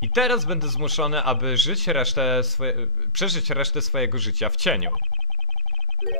I teraz będę zmuszony, aby żyć resztę swoje... przeżyć resztę swojego życia w cieniu.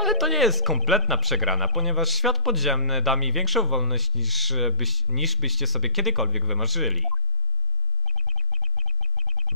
Ale to nie jest kompletna przegrana, ponieważ świat podziemny da mi większą wolność niż, byś, niż byście sobie kiedykolwiek wymarzyli.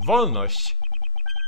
Wolność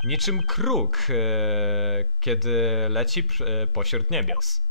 niczym kruk, e, kiedy leci e, pośród niebios.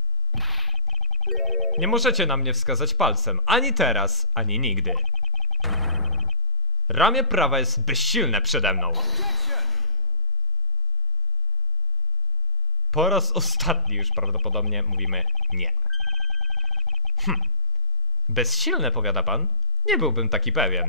Nie możecie na mnie wskazać palcem, ani teraz, ani nigdy. Ramię prawa jest bezsilne przede mną. Po raz ostatni już prawdopodobnie mówimy nie. Hm. Bezsilne, powiada pan? Nie byłbym taki pewien.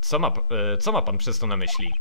Co ma, e, co ma pan przez to na myśli?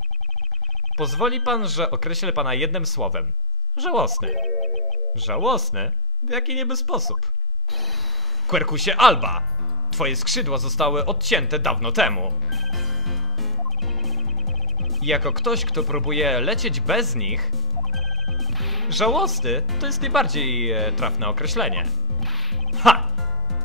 Pozwoli pan, że określę pana jednym słowem. Żałosny. Żałosny? W jaki niby sposób? Quercusie Alba! Twoje skrzydła zostały odcięte dawno temu. Jako ktoś, kto próbuje lecieć bez nich, żałosny to jest najbardziej e, trafne określenie. Ha!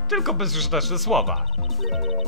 Tylko bezużyteczne słowa.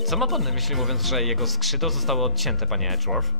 Co ma pan na myśli mówiąc, że jego skrzydła zostały odcięte, panie Edgeworth?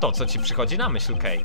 To, co ci przychodzi na myśl, Kay.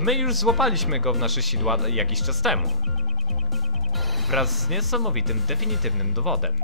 My już złapaliśmy go w nasze sidła jakiś czas temu. Wraz z niesamowitym, definitywnym dowodem.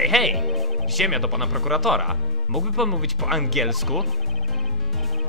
Hej, hej! Ziemia do pana prokuratora. Mógłby pan mówić po angielsku?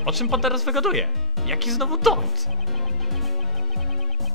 O czym pan teraz wygaduje? Jaki znowu dowód?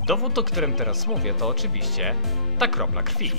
Dowód, o którym teraz mówię, to oczywiście ta kropla krwi.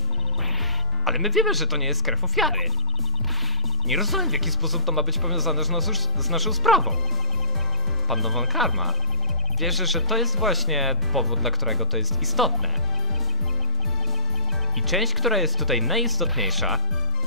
Ale my wiemy, że to nie jest krew ofiary. Nie rozumiem, w jaki sposób to ma być powiązane z, naszą, z naszą sprawą. Pan Nowan Karma wierzy, że to jest właśnie powód, dla którego to jest istotne. Część, która jest tutaj najistotniejsza,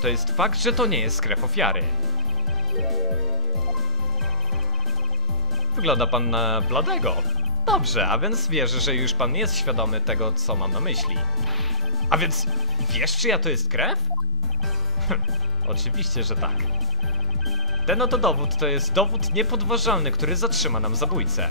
to jest fakt, że to nie jest krew ofiary. Wygląda pan na bladego. Dobrze, a więc wierzę, że już pan jest świadomy tego, co mam na myśli. A więc wiesz, czyja to jest krew? Oczywiście, że tak. Ten oto dowód to jest dowód niepodważalny, który zatrzyma nam zabójcę.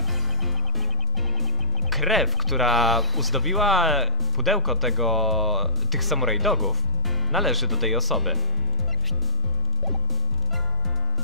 Krew, która uzdobiła pudełko tego, tych samuraj dogów, należy do tej osoby.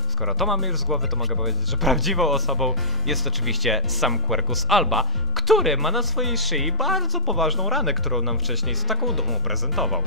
Skoro to mamy już z głowy, to mogę powiedzieć, że prawdziwą osobą jest oczywiście sam Quercus Alba, który ma na swojej szyi bardzo poważną ranę, którą nam wcześniej z taką dumą prezentował.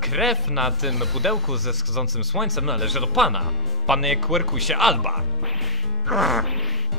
Krew na tym pudełku ze schodzącym słońcem należy do pana, panie Quercusie Alba.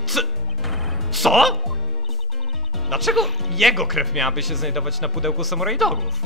Co? Co? Dlaczego jego krew miałaby się znajdować na pudełku Samurai Dogów?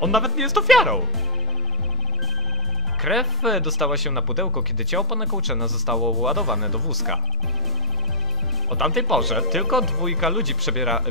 On nawet nie jest ofiarą! Krew e, dostała się na pudełko, kiedy ciało pana Kołczena zostało ładowane do wózka. O tamtej porze tylko dwójka ludzi przebiera,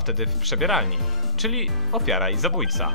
wtedy w przebieralni, czyli ofiara i zabójca.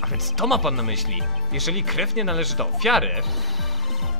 A więc to ma pan na myśli. Jeżeli krew nie należy do ofiary,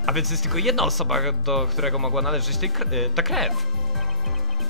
a więc jest tylko jedna osoba, do którego mogła należeć tej, y, ta krew.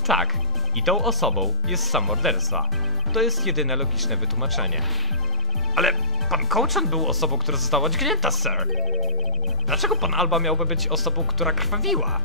Tak, i tą osobą jest sam morderca. To jest jedyne logiczne wytłumaczenie. Ale pan Kołczan był osobą, która została dźgnięta, sir. Dlaczego pan Alba miałby być osobą, która krwawiła?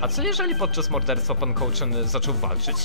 A co jeżeli podczas morderstwa pan Kołczan zaczął walczyć?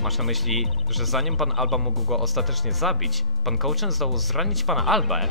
Masz na myśli, że zanim pan Alba mógł go ostatecznie zabić, pan Kołczan zdołał zranić pana Albę?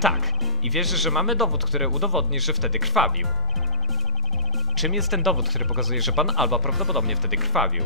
Tak, i wierzy, że mamy dowód, który udowodni, że wtedy krwawił. Czym jest ten dowód, który pokazuje, że pan Alba prawdopodobnie wtedy krwawił?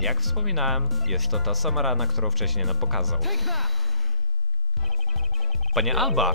Jak wspominałem, jest to ta sama rana, którą wcześniej nam pokazał. Panie Alba,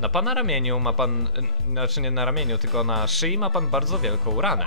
na pana ramieniu ma pan, znaczy nie na ramieniu, tylko na szyi ma pan bardzo wielką ranę.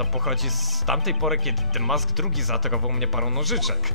To pochodzi z tamtej pory, kiedy The Mask II zaatakował mnie parą nożyczek.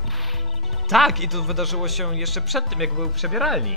Tak, i to wydarzyło się jeszcze przed tym, jak był przebieralni.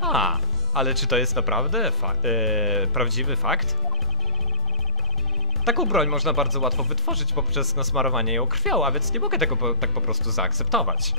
A, ale czy to jest naprawdę fa- e, prawdziwy fakt? Taką broń można bardzo łatwo wytworzyć poprzez nasmarowanie ją krwią, a więc nie mogę tego po, tak po prostu zaakceptować.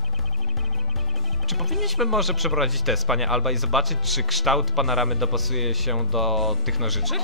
Czy powinniśmy może przeprowadzić test, panie Alba, i zobaczyć, czy kształt panoramy dopasuje się do tych nożyczek?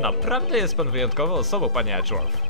Naprawdę jest pan wyjątkową osobą, panie Edgeworth.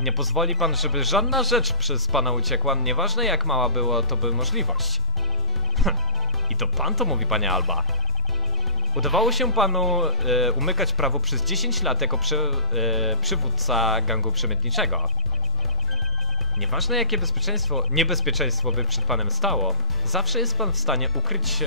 Nie pozwoli pan, żeby żadna rzecz przez pana uciekła, nieważne jak mała było to by możliwość. I to pan to mówi, panie Alba. Udawało się panu e, umykać prawo przez 10 lat jako przy, e, przywódca gangu przemytniczego. Nieważne jakie bezpieczeństwo, niebezpieczeństwo by przed panem stało, zawsze jest pan w stanie ukryć e,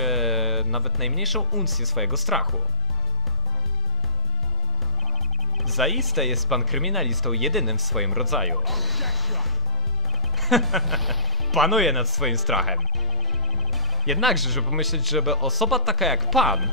nawet najmniejszą uncję swojego strachu. Zaiste jest pan kryminalistą jedynym w swoim rodzaju. Panuje nad swoim strachem. Jednakże, żeby pomyśleć, żeby osoba taka jak pan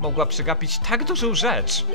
mogła przegapić tak dużą rzecz.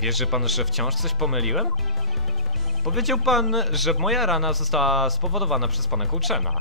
Wierzy pan, że wciąż coś pomyliłem? Powiedział pan, że moja rana została spowodowana przez pana Coachena.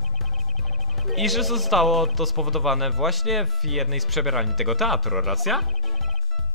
I że zostało to spowodowane właśnie w jednej z przebieralni tego teatru, racja?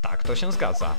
Tak, to się zgadza.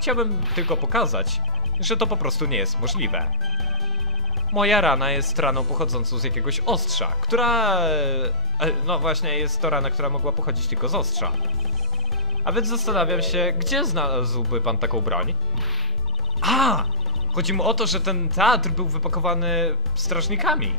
Chciałbym tylko pokazać, że to po prostu nie jest możliwe. Moja rana jest raną pochodzącą z jakiegoś ostrza, która... e, No właśnie, jest to rana, która mogła pochodzić tylko z ostrza. A więc zastanawiam się, gdzie znalazłby pan taką broń? A! Chodzi mu o to, że ten teatr był wypakowany strażnikami.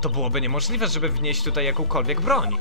To byłoby niemożliwe, żeby wnieść tutaj jakąkolwiek broń.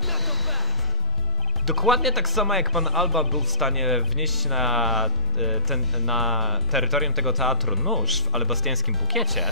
Dokładnie tak samo jak pan Alba był w stanie wnieść na, e, ten, na terytorium tego teatru nóż w alebastiańskim bukiecie.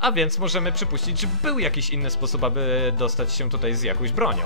A więc możemy przypuścić, że był jakiś inny sposób, aby dostać się tutaj z jakąś bronią.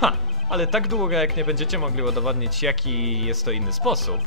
Ha, ale tak długo jak nie będziecie mogli udowodnić jaki jest to inny sposób,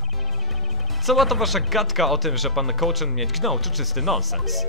cała ta wasza gadka o tym, że pan Coachen mnie dźgnął, to czysty nonsens.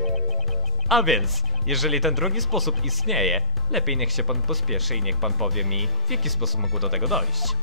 A więc, jeżeli ten drugi sposób istnieje, lepiej niech się pan pospieszy i niech pan powie mi, w jaki sposób mogło do tego dojść.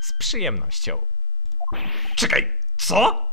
Z przyjemnością. Czekaj, co?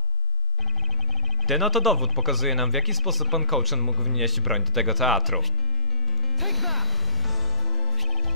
Ten oto dowód pokazuje nam, w jaki sposób pan Coachen mógł wnieść broń do tego teatru.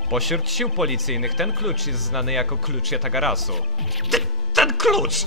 Pośród sił policyjnych ten klucz jest znany jako klucz Yatagarasu. Ten, ten klucz!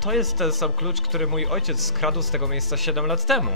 To jest ten sam klucz, który mój ojciec skradł z tego miejsca 7 lat temu.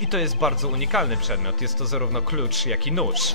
I to jest bardzo unikalny przedmiot, jest to zarówno klucz, jak i nóż.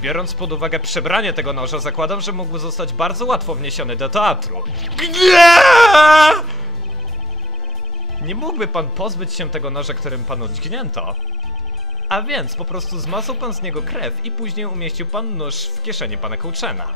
Biorąc pod uwagę przebranie tego noża, zakładam, że mógłby zostać bardzo łatwo wniesiony do teatru. Nie! Nie mógłby pan pozbyć się tego noża, którym panu dźgnięto. A więc po prostu zmasł pan z niego krew i później umieścił pan nóż w kieszeni pana Coachena.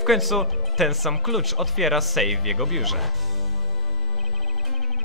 W końcu ten sam klucz otwiera safe w jego biurze.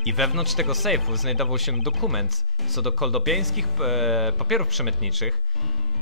I wewnątrz tego sejfu znajdował się dokument co do koldopiańskich e, papierów przemytniczych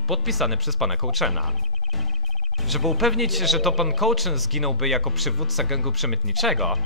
podpisany przez pana Coachena. Żeby upewnić się, że to pan Coachen zginąłby jako przywódca gangu przemytniczego,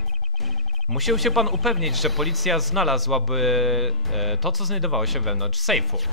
musiał się pan upewnić, że policja znalazłaby e, to, co znajdowało się wewnątrz sejfu.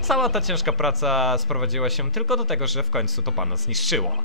Cała ta ciężka praca sprowadziła się tylko do tego, że w końcu to pana zniszczyło.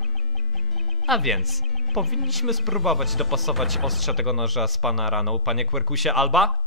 A więc, powinniśmy spróbować dopasować ostrze tego noża z pana raną, panie Quercusie Alba?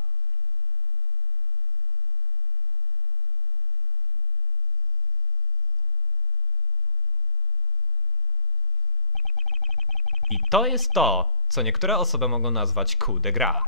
I to jest to, co niektóre osoby mogą nazwać coup de grace.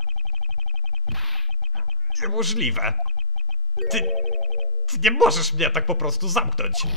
Niemożliwe. Ty, ty nie możesz mnie tak po prostu zamknąć.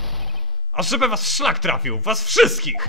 A żeby was szlak trafił, was wszystkich!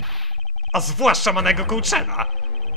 A zwłaszcza manego Coachena!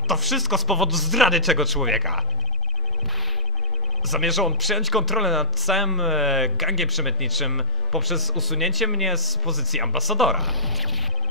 To wszystko z powodu zdrady tego człowieka! Zamierzał on przejąć kontrolę nad całym e, gangiem przemytniczym poprzez usunięcie mnie z pozycji ambasadora.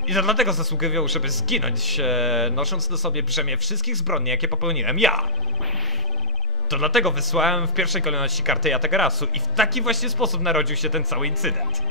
I to dlatego zasługiwał, żeby zginąć, e, nosząc na sobie brzemię wszystkich zbrodni, jakie popełniłem ja. To dlatego wysłałem w pierwszej kolejności kartę Yatagarasu i w taki właśnie sposób narodził się ten cały incydent.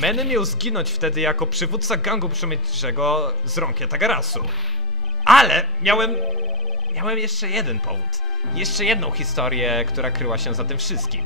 Meny miał zginąć wtedy jako przywódca gangu przemytniczego z rąk Yatagarasu. Ale miałem... Miałem jeszcze jeden powód. Jeszcze jedną historię, która kryła się za tym wszystkim.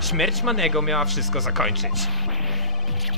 Śmierć Manego miała wszystko zakończyć.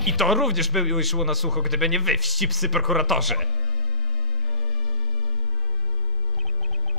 I to również by już szło na sucho, gdyby nie wy, wścibscy prokuratorzy.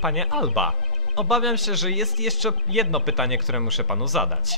Panie Alba, obawiam się, że jest jeszcze jedno pytanie, które muszę panu zadać.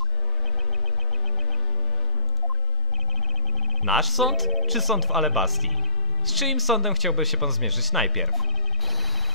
Nasz sąd, czy sąd w Alebastii? Z czyim sądem chciałby się pan zmierzyć najpierw?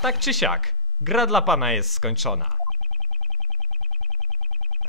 Tak czy siak, gra dla pana jest skończona.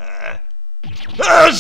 Eee. Eee,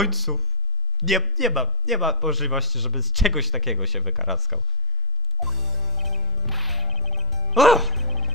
W końcu. Nie, nie ma, nie ma możliwości, żeby z czegoś takiego się wykaraskał.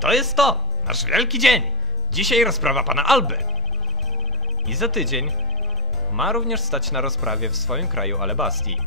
To jest to! Nasz wielki dzień! Dzisiaj rozprawa pana Alby. I za tydzień ma również stać na rozprawie w swoim kraju Alebastii.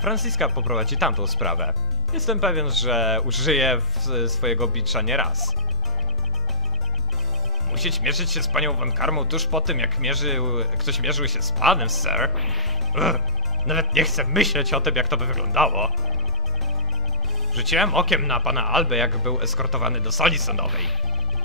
Franciska poprowadzi tamtą sprawę. Jestem pewien, że użyje swojego bicza nie raz. Musieć mierzyć się z panią Van Karmą tuż po tym, jak mierzył, ktoś mierzył się z panem, sir. Ugh, nawet nie chcę myśleć o tym, jak to by wyglądało. Rzuciłem okiem na pana Albę, jak był eskortowany do sali sądowej.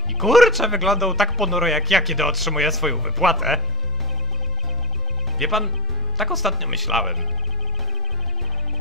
I kurczę, wyglądał tak ponuro jak ja, kiedy otrzymuję swoją wypłatę. Wie pan, tak ostatnio myślałem,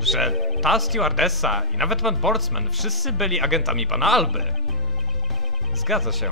że ta stewardessa i nawet pan Portsman wszyscy byli agentami pana Alby. Zgadza się.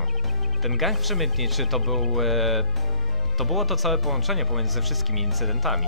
Ten gang przemytniczy to był... E, to było to całe połączenie pomiędzy wszystkimi incydentami.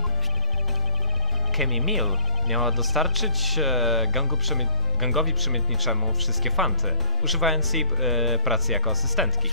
Kemi Mill miała dostarczyć e, gangu przemy gangowi przemytniczemu wszystkie fanty, używając jej e, pracy jako asystentki.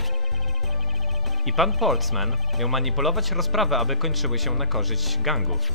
I pan Portsman miał manipulować rozprawy, aby kończyły się na korzyść gangów.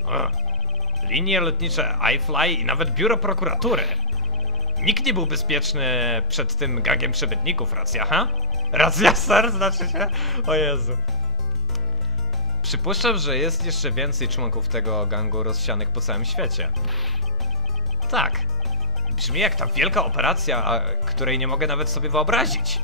Ugh. Linie lotnicze, iFly i nawet biuro prokuratury. Nikt nie był bezpieczny przed tym gangiem przebytników, racja, ha? Racja, sir, znaczy się? O Jezu. Przypuszczam, że jest jeszcze więcej członków tego gangu rozsianych po całym świecie. Tak. Brzmi jak ta wielka operacja, a, której nie mogę nawet sobie wyobrazić.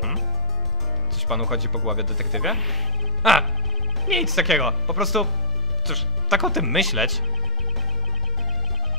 Hmm? Coś panu chodzi po głowie, detektywie? A! Nic takiego, po prostu... Cóż, tak o tym myśleć.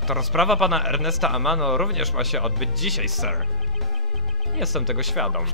To rozprawa pana Ernesta Amano również ma się odbyć dzisiaj, sir. Jestem tego świadom.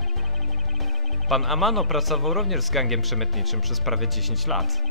Pan Amano pracował również z gangiem przemytniczym przez prawie 10 lat.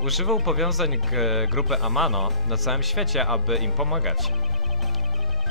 Używał powiązań grupy Amano na całym świecie, aby im pomagać.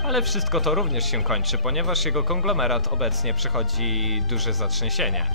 Ale wszystko to również się kończy, ponieważ jego konglomerat obecnie przechodzi duże zatrzęsienie.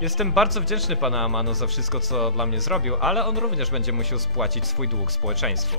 Jestem bardzo wdzięczny pana Amano za wszystko, co dla mnie zrobił, ale on również będzie musiał spłacić swój dług społeczeństwu.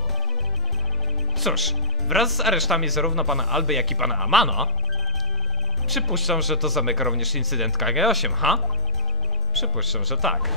Cóż, wraz z aresztami zarówno pana Alby, jak i pana Amano, przypuszczam, że to zamyka również incydent KG-8, ha? Przypuszczam, że tak.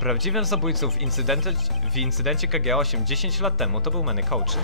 Prawdziwym zabójcą w incydencie, w incydencie KG-8 10 lat temu to był Manny Coachin.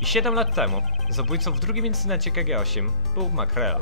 I 7 lat temu zabójcą w drugim incydencie KG-8 był Macrell.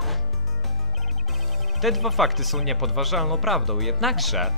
Te dwa fakty są niepodważalną prawdą, jednakże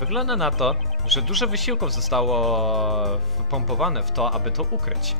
wygląda na to, że dużo wysiłków zostało wpompowane w to, aby to ukryć.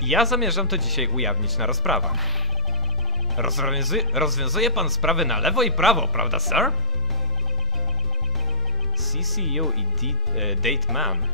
I ja zamierzam to dzisiaj ujawnić na rozprawach. Rozwiązuje, pan sprawy na lewo i prawo, prawda, sir? CCU i D- e, Date Man.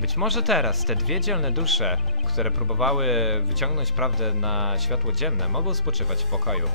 Być może teraz te dwie dzielne dusze, które próbowały wyciągnąć prawdę na światło dzienne, mogą spoczywać w pokoju.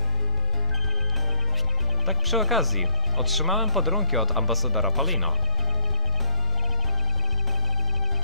Tak przy okazji, otrzymałem podrunki od ambasadora Polino.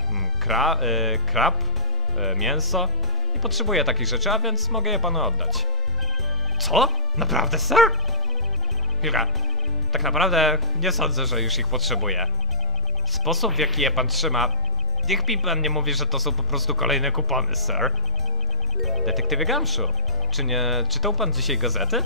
Mm, Kra, y, krab, y, mięso. Nie potrzebuję takich rzeczy, a więc mogę je panu oddać. Co? Naprawdę, sir? Chwilka. Tak naprawdę nie sądzę, że już ich potrzebuję. Sposób, w jaki je pan trzyma... Niech mi pan nie mówi, że to są po prostu kolejne kupony, sir. Detektywie Gamszu, czy nie czytał pan dzisiaj gazety?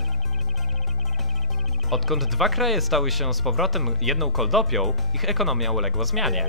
Odkąd dwa kraje stały się z powrotem jedną koldopią, ich ekonomia uległa zmianie.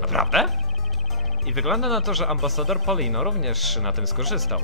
Naprawdę? I wygląda na to, że ambasador Polino również na tym skorzystał.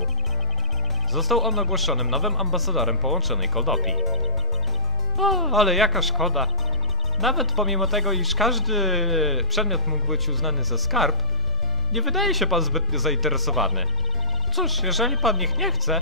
Został on ogłoszonym nowym ambasadorem połączonej koldopii. O, ale jaka szkoda. Nawet pomimo tego, iż każdy przedmiot mógł być uznany za skarb, nie wydaje się pan zbytnio zainteresowany. Cóż, jeżeli pan ich nie chce,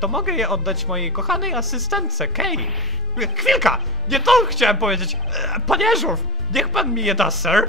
to mogę je oddać mojej kochanej asystentce, Kay. Chwilka! Nie to chciałem powiedzieć! E, Panie niech pan mi je da, sir!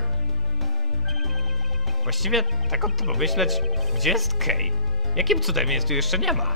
Właściwie, tak o tym pomyśleć, gdzie jest Kay? Jakim cudem jest tu jeszcze nie ma?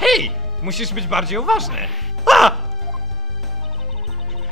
Hej! Musisz być bardziej uważny! A!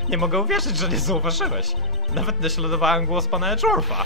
Nie mogę uwierzyć, że nie zauważyłeś. Nawet naśladowałem głos pana Edgewortha.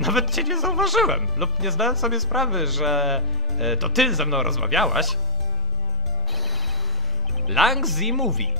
Nawet cię nie zauważyłem, lub nie zdałem sobie sprawy, że e, to ty ze mną rozmawiałaś. Lang Z Movie.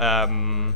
Um,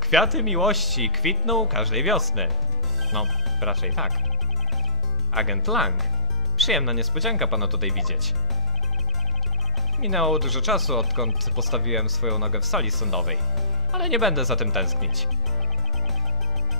Kwiaty miłości kwitną każdej wiosny. No, raczej tak. Agent Lang. Przyjemna niespodzianka pana tutaj widzieć. Minęło dużo czasu, odkąd postawiłem swoją nogę w sali sądowej, ale nie będę za tym tęsknić.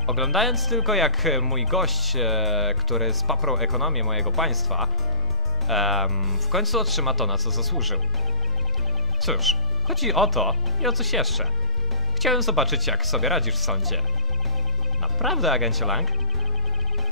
Oglądając tylko jak mój gość, e, który spaprał ekonomię mojego państwa, w końcu otrzyma to, na co zasłużył. Cóż, chodzi o to i o coś jeszcze. Chciałem zobaczyć, jak sobie radzisz w sądzie. Naprawdę, agencie Lang?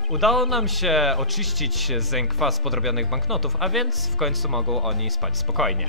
Udało nam się oczyścić z kwas podrobionych banknotów, a więc w końcu mogą oni spać spokojnie.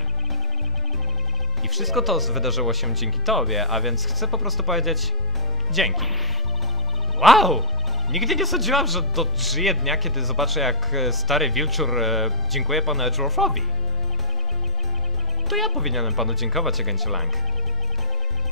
I wszystko to wydarzyło się dzięki tobie, a więc chcę po prostu powiedzieć dzięki. Wow! Nigdy nie sądziłam, że dożyję dnia, kiedy zobaczę jak e, stary wilczur e, dziękuję panu Edgeworthowi. To ja powinienem panu dziękować, agencie Lang.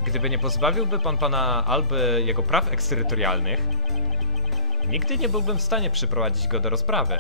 Gdyby nie pozbawiłby pan pana Alby jego praw eksterytorialnych, nigdy nie byłbym w stanie przyprowadzić go do rozprawy.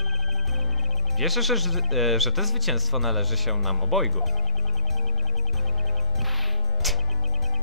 Wierzę, że, że, e, to zwycięstwo należy się nam obojgu.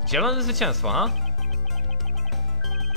Zielone zwycięstwo, ha?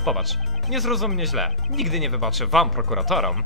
Popatrz, nie zrozum mnie źle. Nigdy nie wybaczę wam, prokuratorom.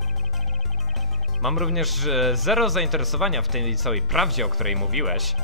Mam również e, zero zainteresowania w tej całej prawdzie, o której mówiłeś.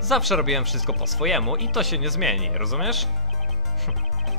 Zawsze robiłem wszystko po swojemu i to się nie zmieni, rozumiesz?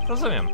Rozumiem.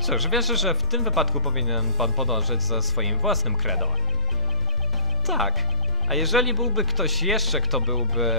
Cóż, wierzę, że w tym wypadku powinien pan podążyć za swoim własnym credo. Tak. A jeżeli byłby ktoś jeszcze, kto byłby...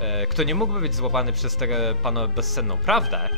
E, kto nie mógłby być złapany przez tę pana bezsenną prawdę,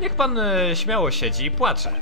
niech pan e, śmiało siedzi i płacze.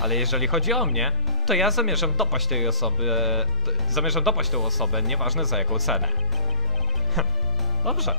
Ale jeżeli chodzi o mnie, to ja zamierzam dopaść tej osoby... E, zamierzam dopaść tę osobę, nieważne za jaką cenę. Dobrze.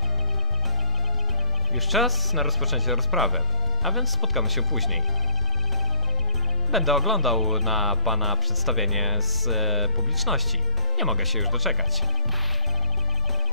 Już czas na rozpoczęcie rozprawy, a więc spotkamy się później. Będę oglądał na pana przedstawienie z e, publiczności. Nie mogę się już doczekać.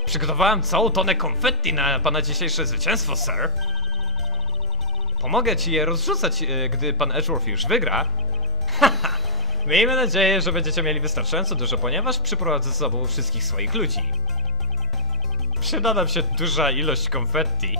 Przygotowałem całą tonę konfetti na pana dzisiejsze zwycięstwo, sir. Pomogę ci je rozrzucać, e, gdy pan Edgeworth już wygra. Haha! Miejmy nadzieję, że będziecie mieli wystarczająco dużo, ponieważ przyprowadzę ze sobą wszystkich swoich ludzi. Przyda nam się duża ilość konfetti.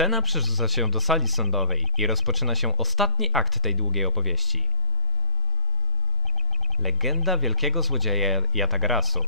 Scena przerzuca się do sali sądowej i rozpoczyna się ostatni akt tej długiej opowieści. Legenda wielkiego złodzieja Yatagarasu.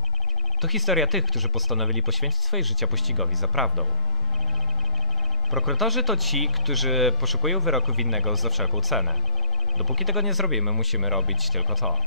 To historia tych, którzy postanowili poświęcić swoje życia pościgowi za prawdą. Prokuratorzy to ci, którzy poszukują wyroku winnego za wszelką cenę. Dopóki tego nie zrobimy, musimy robić tylko to.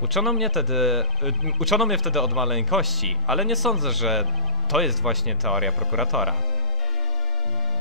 Uczono mnie Uczono mnie wtedy od maleńkości, ale nie sądzę, że to jest właśnie teoria prokuratora.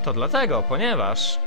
To dlatego, ponieważ.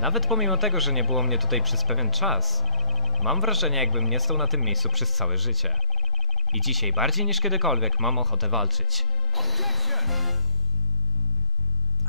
Nawet pomimo tego, że nie było mnie tutaj przez pewien czas, mam wrażenie, jakbym nie stał na tym miejscu przez całe życie. I dzisiaj bardziej niż kiedykolwiek mam ochotę walczyć.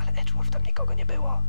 Ale Edgeworth tam nikogo nie było.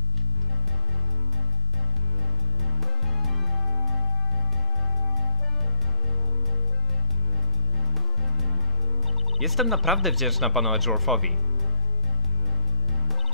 Jestem naprawdę wdzięczna panu Edgeworthowi.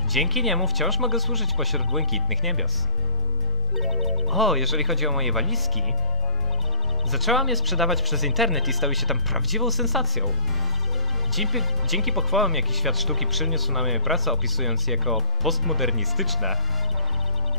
Dzięki niemu wciąż mogę służyć pośród błękitnych niebios. O, jeżeli chodzi o moje walizki, zaczęłam je sprzedawać przez internet i stały się tam prawdziwą sensacją. Dzięki, dzięki pochwałom, jaki świat sztuki przyniósł na moje prace, opisując je jako postmodernistyczne,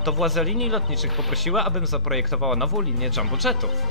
to władze linii lotniczych poprosiła, abym zaprojektowała nową linię jumbojetów.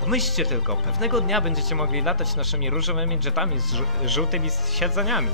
Pomyślcie tylko, pewnego dnia będziecie mogli latać naszymi różowymi jetami z żółtymi siedzeniami.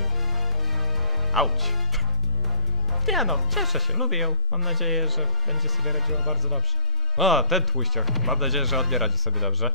Auć. Nie no, cieszę się, lubię ją. Mam nadzieję, że będzie sobie radziła bardzo dobrze. O, ten tłuścioch. Mam nadzieję, że on sobie dobrze.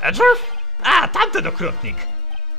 Edgeworth? A, tamten okrutnik!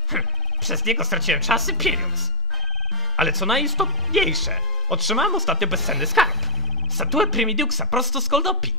Hm, przez niego straciłem czas i pieniądz. Ale co najistotniejsze, otrzymałem ostatnio bezcenny skarb. Statuę Primiduxa prosto z Koldopi.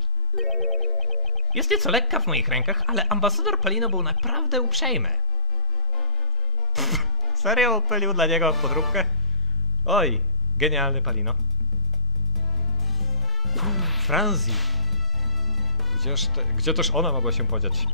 Jest nieco lekka w moich rękach, ale ambasador Palino był naprawdę uprzejmy. Pff, serio upylił dla niego podróbkę? Oj, genialny Palino. Franzi. Gdzież te, gdzie też ona mogła się podziać?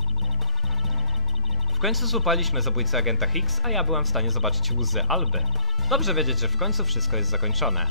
W końcu złapaliśmy zabójcę agenta Higgs, a ja byłam w stanie zobaczyć łzy Alby. Dobrze wiedzieć, że w końcu wszystko jest zakończone.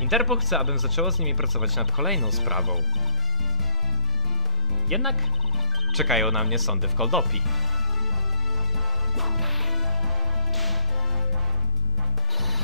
Interpol chce, abym zaczęła z nimi pracować nad kolejną sprawą. Jednak czekają na mnie sądy w Koldopi.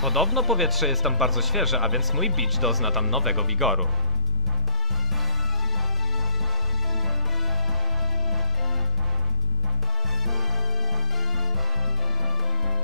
Podobno powietrze jest tam bardzo świeże, a więc mój beach dozna tam nowego wigoru.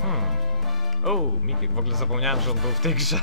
Hmm. O, Mimik, w ogóle zapomniałem, że on był w tej grze.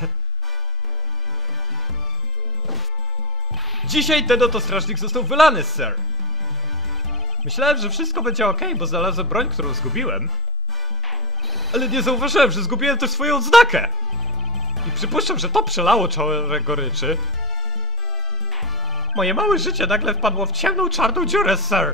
Dzisiaj ten oto strażnik został wylany, sir. Myślałem, że wszystko będzie ok, bo znalazłem broń, którą zgubiłem. Ale nie zauważyłem, że zgubiłem też swoją odznakę! I przypuszczam, że to przelało całe goryczy. Moje małe życie nagle wpadło w ciemną, czarną dziurę, sir!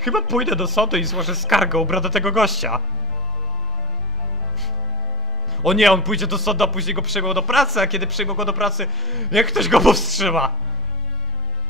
Chyba pójdę do sądu i złożę skargę u tego gościa. O nie, on pójdzie do sądu, a później go przyjmą do pracy, a kiedy przyjmą go do pracy, jak ktoś go powstrzyma.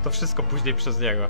To wszystko później przez niego.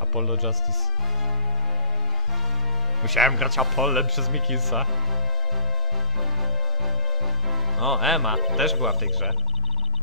Apollo Justice. Musiałem grać Apollem przez Mikisa. O, Emma też była w tej grze.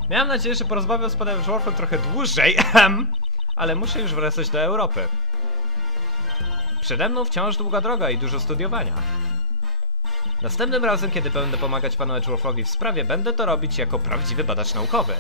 Miałem nadzieję, że porozmawiam z panem Dwarfem trochę dłużej, ale muszę już wracać do Europy. Przede mną wciąż długa droga i dużo studiowania. Następnym razem, kiedy będę pomagać panu Edgeworthowi w sprawie, będę to robić jako prawdziwy badacz naukowy.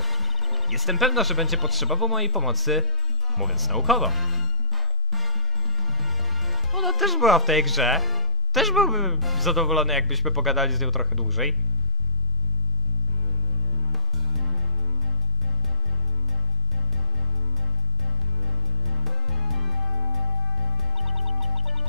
Jestem pewna, że będzie potrzebował mojej pomocy, mówiąc naukowo. Ona też była w tej grze. Też byłbym zadowolony, jakbyśmy pogadali z nią trochę dłużej.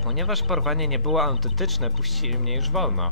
Ponieważ porwanie nie było autentyczne, puścili mnie już wolno.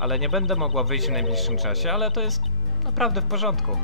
Ale nie będę mogła wyjść w najbliższym czasie, ale to jest naprawdę w porządku.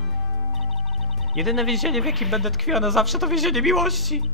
Jedyne więzienie, w jakim będę tkwiła na zawsze, to więzienie miłości.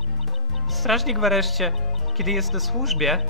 Strażnik w areszcie, kiedy jest na służbie,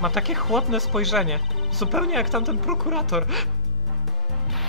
ma takie chłodne spojrzenie. Zupełnie jak tamten prokurator.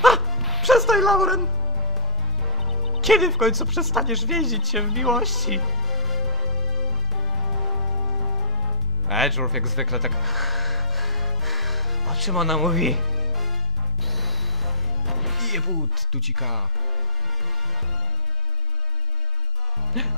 A! Przestań, Lauren! Kiedy w końcu przestaniesz więzić się w miłości? Edgeworth jak zwykle tak... O czym ona mówi? Jebut, ducika.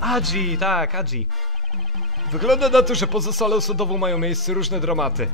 Adzi, tak, Adzi. Wygląda na to, że poza salą sądową mają miejsce różne dramaty.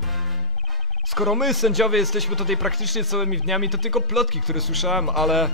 Skoro my, sędziowie, jesteśmy tutaj praktycznie całymi dniami, to tylko plotki, które słyszałem, ale...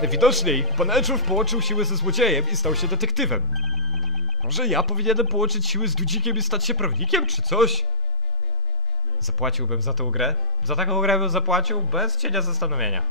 Najwidoczniej, pan Edgeworth połączył siły ze złodziejem i stał się detektywem. Może ja powinienem połączyć siły z Dudzikiem i stać się prawnikiem, czy coś? Zapłaciłbym za tą grę. Za taką grę bym zapłacił bez cienia zastanowienia.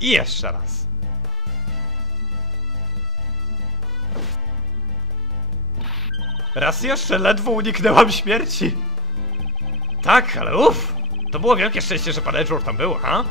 I jeszcze raz. Raz jeszcze ledwo uniknęłam śmierci. Tak, ale uff! To było wielkie szczęście, że pan Edgeworth tam był, ha?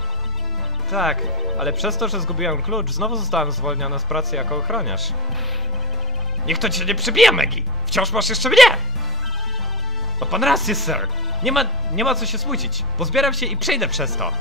Tak, ale przez to, że zgubiłem klucz, znowu zostałem zwolniona z pracy jako ochroniarz. Niech to cię nie przebija, Maggie! Wciąż masz jeszcze mnie! Ma pan rację, sir! Nie ma, nie ma co się smucić. Pozbieram się i przejdę przez to.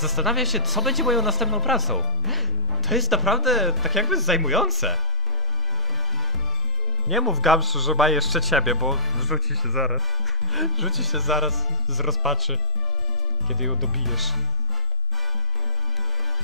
Zastanawia się, co będzie moją następną pracą. To jest naprawdę tak jakby zajmujące. Nie mów Gamszu, że ma jeszcze ciebie, bo rzuci się zaraz. Rzuci się zaraz z rozpaczy, kiedy ją dobijesz.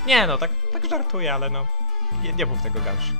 Nie no, tak, tak żartuję, ale no. Nie, nie mów tego Gamszu.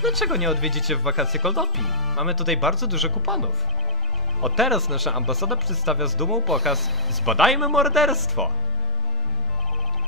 Dlaczego nie odwiedzicie w wakacje Koldopii? Mamy tutaj bardzo dużo kuponów. Od teraz nasza ambasada przedstawia z dumą pokaz Zbadajmy morderstwo!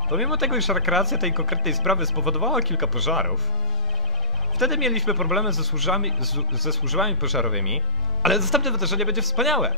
Pomimo tego, iż rekreacja tej konkretnej sprawy spowodowała kilka pożarów, wtedy mieliśmy problemy ze służbami, ze służbami pożarowymi, ale następne wydarzenie będzie wspaniałe!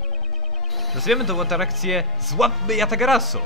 Nazwiemy tą atrakcję Złapmy Yatagarasu!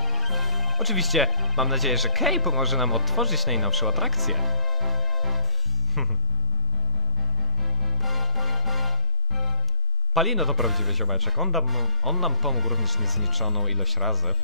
Oczywiście, mam nadzieję, że Kay pomoże nam odtworzyć najnowszą atrakcję. Palino to prawdziwy ziomeczek. On nam, on nam pomógł również niezliczoną ilość razy.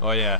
Oje.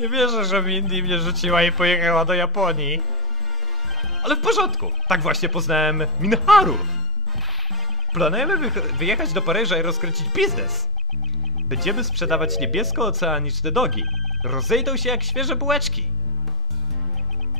Nie wierzę, że Mindy mnie rzuciła i pojechała do Japonii. Ale w porządku, tak właśnie poznałem Minharu. Planujemy wy wyjechać do Paryża i rozkręcić biznes. Będziemy sprzedawać niebiesko-oceaniczne dogi. Rozejdą się jak świeże bułeczki.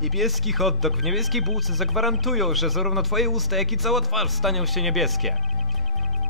Niebieski hot dog w niebieskiej bułce zagwarantują, że zarówno twoje usta, jak i cała twarz staną się niebieskie.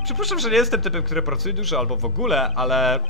Przypuszczam, że nie jestem typem, który pracuje dużo albo w ogóle, ale...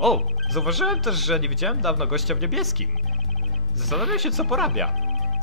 O, zauważyłem też, że nie widziałem dawno gościa w niebieskim. Zastanawiam się, co porabia.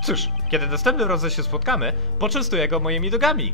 Cóż, kiedy następnym razem się spotkamy, poczęstuję go moimi dogami.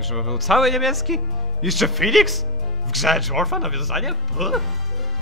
Żeby był cały niebieski? Jeszcze Felix? W grze Dwarfa nawiązanie? Puh.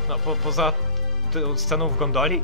No, po, poza tą sceną w gondoli?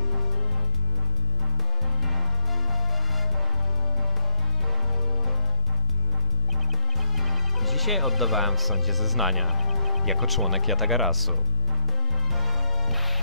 Dzisiaj oddawałem w sądzie zeznania, jako członek Yatagarasu.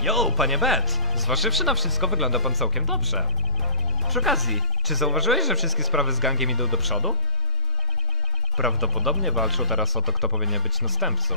Yo, panie Bet! Zważywszy na wszystko, wygląda pan całkiem dobrze. Przy okazji, czy zauważyłeś, że wszystkie sprawy z gangiem idą do przodu? Prawdopodobnie walczą teraz o to, kto powinien być następcą.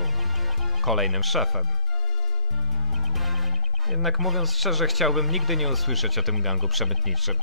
Kolejnym szefem. Jednak mówiąc szczerze, chciałbym nigdy nie usłyszeć o tym gangu przemytniczym.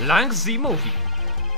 Lang Zi mówi.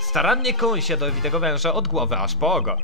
Starannie koń się do widego węża od głowy aż po ogon.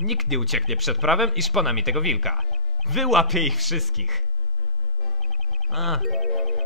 Nikt nie ucieknie przed prawem i szponami tego wilka. Wyłapię ich wszystkich. A,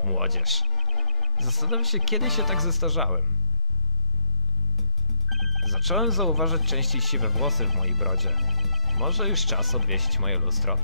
młodzież. Zastanawiam się, kiedy się tak zestarzałem. Zacząłem zauważać częściej siwe włosy w mojej brodzie. Może już czas odwiesić moje lustro?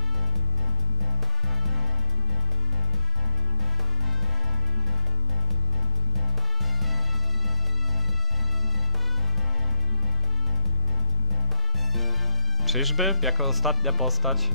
Czyżby, jako ostatnia postać,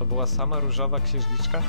to była sama różowa księżniczka?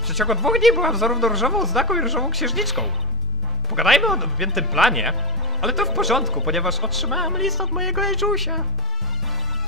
W przeciągu dwóch dni byłam zarówno różową znaką i różową księżniczką. Pogadajmy o objętym planie, ale to w porządku, ponieważ otrzymałam list od mojego Ejusia.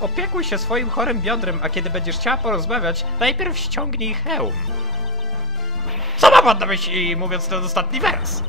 Opiekuj się swoim chorym biodrem, a kiedy będziesz chciała porozmawiać, najpierw ściągnij hełm. Co ma pan na myśli, mówiąc ten ostatni wers?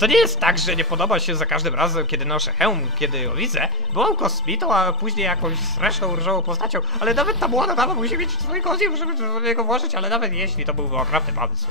To nie jest tak, że nie podoba się za każdym razem, kiedy noszę hełm, kiedy ją widzę. Byłam kosmitą, a później jakąś straszną różową postacią, ale nawet ta młoda dama musi mieć swój kostium, żeby do niego włożyć, ale nawet jeśli to byłby okropny pomysł.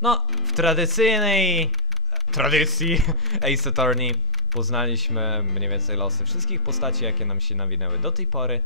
No, w tradycyjnej tradycji Ace Attorney poznaliśmy mniej więcej losy wszystkich postaci, jakie nam się nawinęły do tej pory.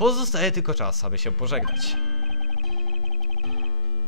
Pozostaje tylko czas, aby się pożegnać.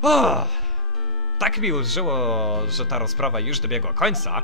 Oh, tak mi użyło, że ta rozprawa już dobiegła końca.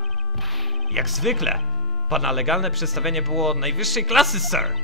Jak zwykle, pana legalne przedstawienie było najwyższej klasy, sir!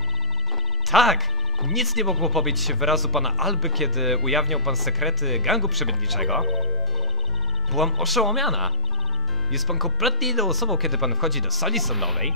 Tak, nic nie mogło pobić wyrazu pana Alby, kiedy ujawniał pan sekrety gangu przemytniczego. Byłam oszołomiona. Jest pan kompletnie inną osobą, kiedy pan wchodzi do sali sądowej.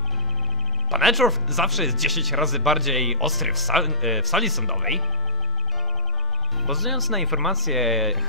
Pan Edgeworth zawsze jest 10 razy bardziej ostry w, sal e, w sali sądowej. Bazując na informacjach,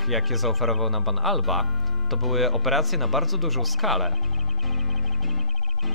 jakie zaoferował nam pan Alba, to były operacje na bardzo dużą skalę,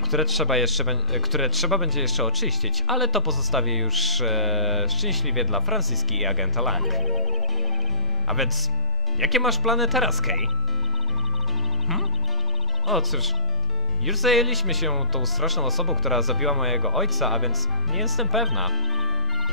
które trzeba, jeszcze, bę- które trzeba będzie jeszcze oczyścić, ale to pozostawię już e, szczęśliwie dla Franciski i agenta Lang. A więc, jakie masz plany teraz, Kay? Hmm? O cóż, już zajęliśmy się tą straszną osobą, która zabiła mojego ojca, a więc nie jestem pewna.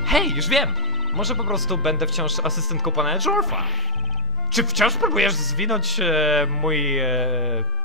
Hej, już wiem! Może po prostu będę wciąż asystentką pana Edgewortha? Czy wciąż próbujesz zwinąć e, mój, e,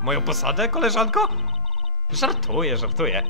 moją posadę, koleżanko? Żartuję, żartuję.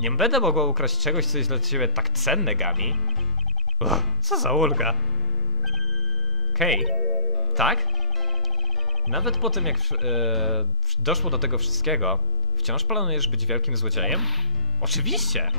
Nie będę mogła ukraść czegoś, co jest dla ciebie tak cenne, Gami. Uch, co za ulga. Okej. Tak? Nawet po tym, jak e, doszło do tego wszystkiego, wciąż planujesz być wielkim złodziejem? Oczywiście!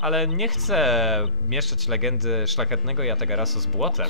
Ale nie chcę mieszać legendy szlachetnego Yatagarasu z błotem.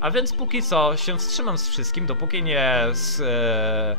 A więc póki co się wstrzymam z wszystkim, dopóki nie z, e,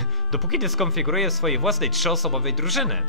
dopóki nie skonfiguruję swojej własnej trzyosobowej drużyny.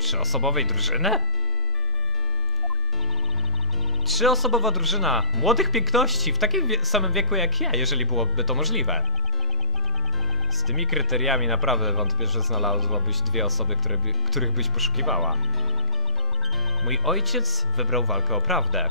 Trzyosobowej drużyny? Trzyosobowa drużyna młodych piękności w takim wie samym wieku jak ja, jeżeli byłoby to możliwe. Z tymi kryteriami naprawdę wątpię, że znalazłabyś dwie osoby, by, których byś poszukiwała. Mój ojciec wybrał walkę o prawdę.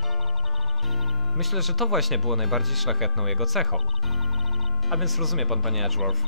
Myślę, że to właśnie było najbardziej szlachetną jego cechą. A więc rozumie pan, panie Edgeworth.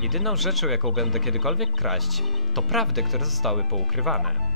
Jedyną rzeczą, jaką będę kiedykolwiek kraść, to prawdy, które zostały poukrywane.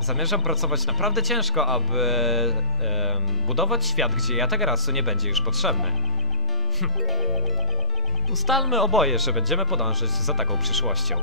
Zamierzam pracować naprawdę ciężko, aby budować świat, gdzie Yatagarasu nie będzie już potrzebny. Ustalmy oboje, że będziemy podążać za taką przyszłością.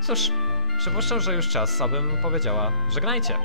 Cóż, przypuszczam, że już czas, abym powiedziała żegnajcie.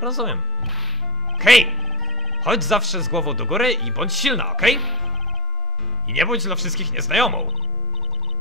Rozumiem. Hej! Chodź zawsze z głową do góry i bądź silna, okej? I nie bądź dla wszystkich nieznajomą.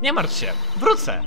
Nie martw się, wrócę.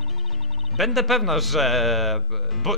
Będę pewna, że...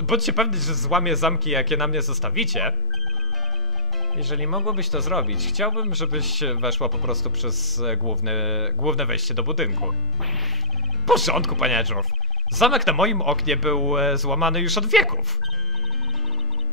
Bądźcie pewni, że złamię zamki, jakie na mnie zostawicie. Jeżeli mogłobyś to zrobić, chciałbym, żebyś weszła po prostu przez e, główne, główne wejście do budynku. W porządku, panie Edgeworth. Zamek na moim oknie był e, złamany już od wieków.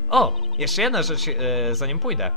O, jeszcze jedna rzecz, e, zanim pójdę.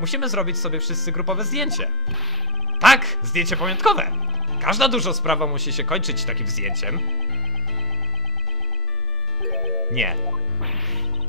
Musimy zrobić sobie wszyscy grupowe zdjęcie. Tak, zdjęcie pamiątkowe. Każda duża sprawa musi się kończyć takim zdjęciem. Nie.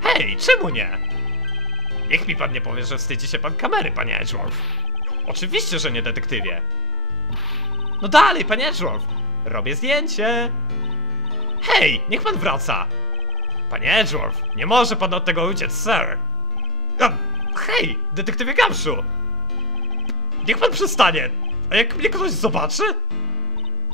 Hej, czemu nie? Niech mi pan nie powie, że wstydzi się pan kamery, panie Edgeworth. Oczywiście, że nie, detektywie. No dalej, panie Edgeworth. Robię zdjęcie. Hej, niech pan wraca. Panie Edgeworth, nie może pan od tego uciec, sir. A, hej, detektywie Gamszu. Niech pan przestanie. A jak mnie ktoś zobaczy?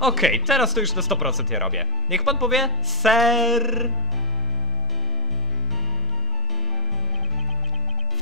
Okej, teraz to już na 100% ja robię. Niech pan powie, ser.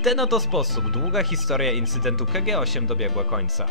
W ten oto sposób długa historia incydentu KG-8 dobiegła końca.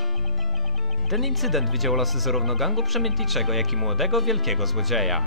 Ten incydent widział losy zarówno gangu przemytniczego, jak i młodego, wielkiego złodzieja.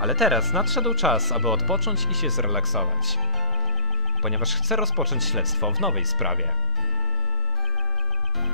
Ale teraz nadszedł czas, aby odpocząć i się zrelaksować. Ponieważ chcę rozpocząć śledztwo w nowej sprawie.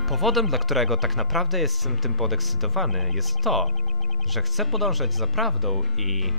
Powodem, dla którego tak naprawdę jestem tym podekscytowany, jest to, że chcę podążać za prawdą i.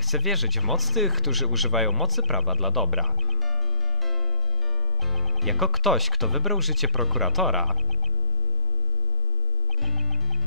Chcę wierzyć w moc tych, którzy używają mocy prawa dla dobra. Jako ktoś, kto wybrał życie prokuratora,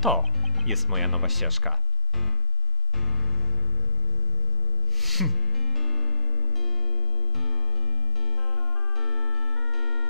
to jest moja nowa ścieżka.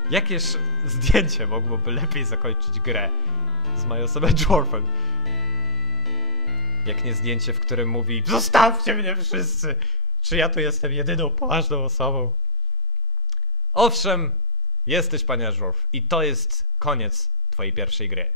Jakież zdjęcie mogłoby lepiej zakończyć grę z Majosem Edgeworthem? Jak nie zdjęcie, w którym mówi Zostawcie mnie wszyscy! Czy ja tu jestem jedyną poważną osobą? Owszem, jesteś panie Edgeworth i to jest koniec twojej pierwszej gry.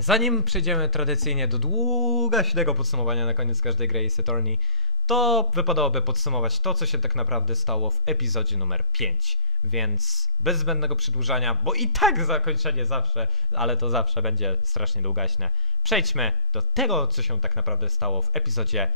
Zanim przejdziemy tradycyjnie do długaśnego podsumowania na koniec każdej gry Ace Attorney, to wypadałoby podsumować to, co się tak naprawdę stało w epizodzie numer 5. Więc bez zbędnego przedłużania, bo i tak zakończenie zawsze, ale to zawsze będzie strasznie długaśne. Przejdźmy do tego, co się tak naprawdę stało w epizodzie.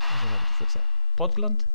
Może nawet wrzucę podgląd?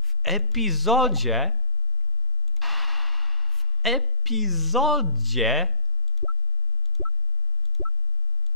W epizodzie. Epizodzie.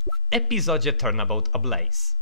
W epizodzie Turnabout Ablaze.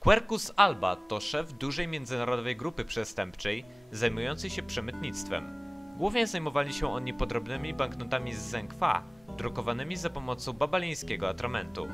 Quercus Alba to szef dużej międzynarodowej grupy przestępczej zajmującej się przemytnictwem. Głównie zajmowali się oni podrobnymi banknotami z Zengfa, drukowanymi za pomocą babalińskiego atramentu.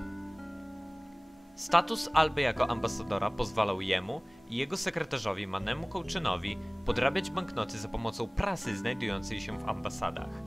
Status Alby jako ambasadora pozwalał jemu i jego sekretarzowi Manemu Kołczynowi podrabiać banknoty za pomocą prasy znajdującej się w ambasadach.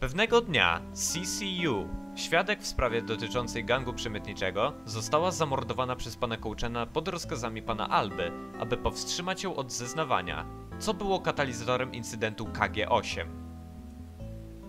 Pewnego dnia CCU, świadek w sprawie dotyczącej gangu przemytniczego, została zamordowana przez pana Kołczena pod rozkazami pana Alby, aby powstrzymać ją od zeznawania, co było katalizatorem incydentu KG-8.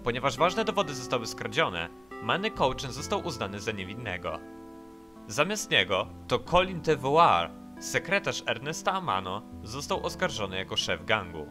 Ponieważ ważne dowody zostały skradzione, Manny Kołczyn został uznany za niewinnego. Zamiast niego to Colin Devoir, sekretarz Ernesta Amano, został oskarżony jako szef gangu.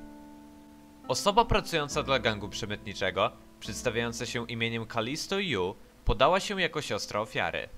Osoba pracująca dla gangu przemytniczego, przedstawiająca się imieniem Kalisto Yu, podała się jako siostra ofiary.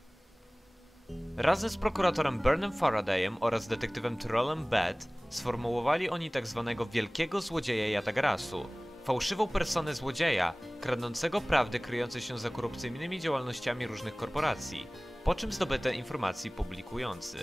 Razem z prokuratorem Bernem Faradayem oraz detektywem Tyrolem Bett sformułowali oni tzw. wielkiego złodzieja Yatagarasu, fałszywą personę złodzieja, kradnącego prawdy kryjącej się za korupcyjnymi działalnościami różnych korporacji, po czym zdobyte informacji publikujący.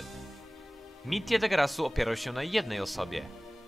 Mit Yatagarasu opierał się na jednej osobie,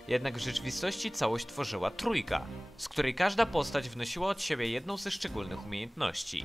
jednak w rzeczywistości całość tworzyła trójka, z której każda postać wnosiła od siebie jedną ze szczególnych umiejętności.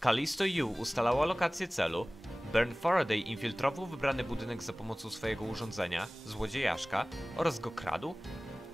Kalisto Yu ustalała lokację celu, Bern Faraday infiltrował wybrany budynek za pomocą swojego urządzenia, złodziejaszka, oraz go kradł,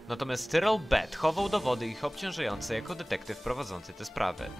natomiast Tyrell Bett chował dowody ich obciążające jako detektyw prowadzący te sprawy.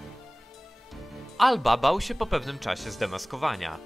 Alba bał się po pewnym czasie zdemaskowania.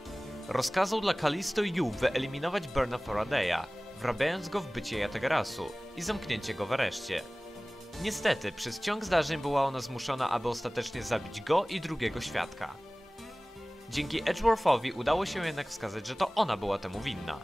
Rozkazał dla Kalisto Yu wyeliminować Berna Faradaya, wrabiając go w bycie Yatagarasu i zamknięcie go w areszcie. Niestety, przez ciąg zdarzeń była ona zmuszona, aby ostatecznie zabić go i drugiego świadka. Dzięki Edgeworthowi udało się jednak wskazać, że to ona była temu winna.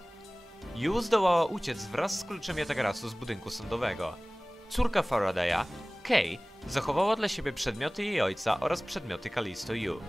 Yu zdołała uciec wraz z kluczem Yatagarasu z budynku sądowego. Córka Faradaya, Kay, zachowała dla siebie przedmioty jej ojca oraz przedmioty Kalisto Yu.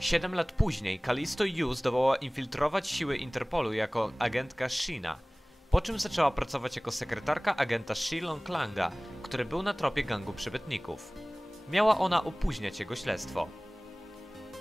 Siedem lat później Kalisto Yu zdołała infiltrować siły Interpolu jako agentka Shina, po czym zaczęła pracować jako sekretarka agenta Shilong Klanga, który był na tropie gangu przybytników. Miała ona opóźniać jego śledztwo.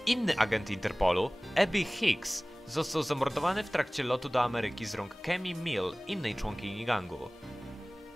Inny agent Interpolu, Abby Hicks, został zamordowany w trakcie lotu do Ameryki z rąk Kemi Mill, innej członkini gangu.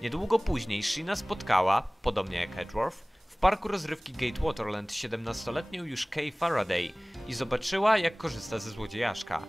Niedługo później Shina spotkała, podobnie jak Edgeworth, w parku rozrywki Gatewaterland 17-letnią już Kay Faraday i zobaczyła, jak korzysta ze złodziejaszka.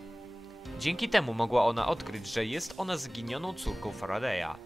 Dzięki temu mogła ona odkryć, że jest ona zginioną córką Faradaya.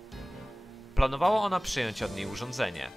Planowała ona przyjąć od niej urządzenie.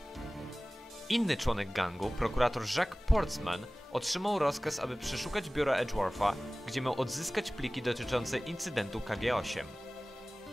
Inny członek gangu, prokurator Jacques Portsman, otrzymał rozkaz, aby przeszukać biura Edgewortha, gdzie miał odzyskać pliki dotyczące incydentu KG-8.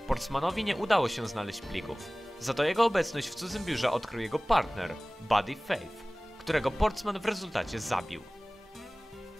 Portsmanowi nie udało się znaleźć plików, za to jego obecność w cudzym biurze odkrył jego partner, Buddy Faith, którego Portsman w rezultacie zabił.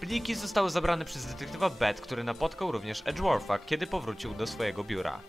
Pliki zostały zabrane przez detektywa Beth, który napotkał również Edgewortha, kiedy powrócił do swojego biura.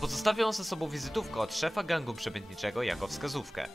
Pozostawił on ze sobą wizytówkę od szefa gangu przemytniczego jako wskazówkę.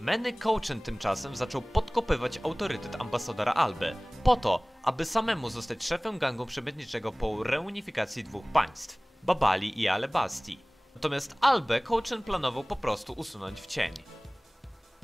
Manny Cochen tymczasem zaczął podkopywać autorytet ambasadora Alby, po to, aby samemu zostać szefem gangu przemytniczego po reunifikacji dwóch państw, Babali i Alebasti. Natomiast Albę Cochen planował po prostu usunąć w cień.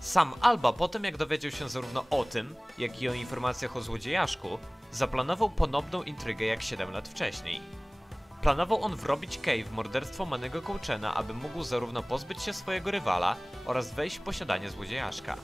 Sam Alba, po tym jak dowiedział się zarówno o tym, jak i o informacjach o złodziejaszku, zaplanował ponowną intrygę jak 7 lat wcześniej. Planował on wrobić Kay w morderstwo Manego Coachena, aby mógł zarówno pozbyć się swojego rywala oraz wejść w posiadanie złodziejaszka.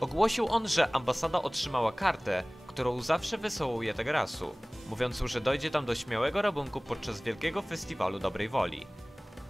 Ogłosił on, że ambasada otrzymała kartę, którą zawsze wysyłał Yatagrasu, mówiąc, że dojdzie tam do śmiałego rabunku podczas wielkiego festiwalu dobrej woli.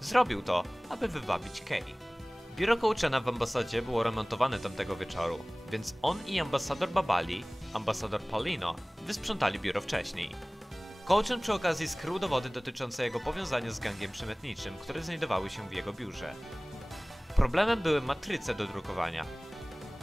Zrobił to, aby wywabić Kay. Biuro Coachena w ambasadzie było remontowane tamtego wieczoru, więc on i ambasador Babali, ambasador Paulino, wysprzątali biuro wcześniej. Coachen przy okazji skrył dowody dotyczące jego powiązania z gangiem przemytniczym, które znajdowały się w jego biurze. Problemem były matryce do drukowania.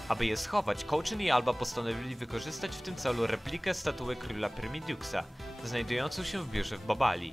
Aby je schować, Coachen i Alba postanowili wykorzystać w tym celu replikę statuły króla Primiduxa, znajdującą się w biurze w Babali.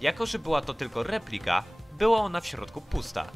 Jako, że była to tylko replika, była ona w środku pusta.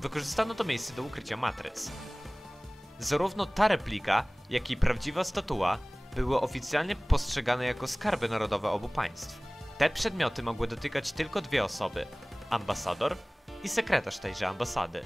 Wykorzystano to miejsce do ukrycia matryc. Zarówno ta replika, jak i prawdziwa statua były oficjalnie postrzegane jako skarby narodowe obu państw. Te przedmioty mogły dotykać tylko dwie osoby: ambasador i sekretarz tejże ambasady.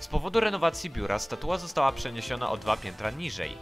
Z powodu renowacji biura statua została przeniesiona o dwa piętra niżej.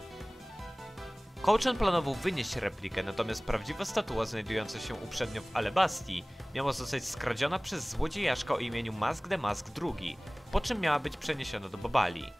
Coachen planował wynieść replikę, natomiast prawdziwa statua znajdująca się uprzednio w Alebastii miała zostać skradziona przez złodziejaszka o imieniu Mask de Mask II, po czym miała być przeniesiona do Babali.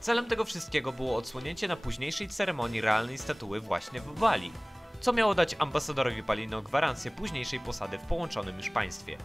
Celem tego wszystkiego było odsłonięcie na późniejszej ceremonii realnej statuły właśnie w Bali, co miało dać ambasadorowi Palino gwarancję późniejszej posady w połączonym już państwie.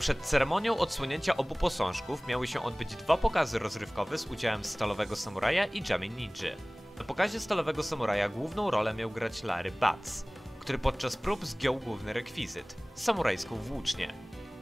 Przed ceremonią odsłonięcia obu posążków miały się odbyć dwa pokazy rozrywkowe z udziałem Stalowego Samuraja i Jamin Ninja. Na pokazie Stalowego Samuraja główną rolę miał grać Larry Batts, który podczas prób zgiął główny rekwizyt – samurajską włócznię.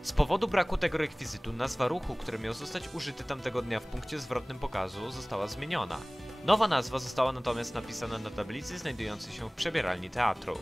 Z powodu braku tego rekwizytu nazwa ruchu, który miał zostać użyty tamtego dnia w punkcie zwrotnym pokazu została zmieniona. Nowa nazwa została natomiast napisana na tablicy znajdującej się w przebieralni teatru.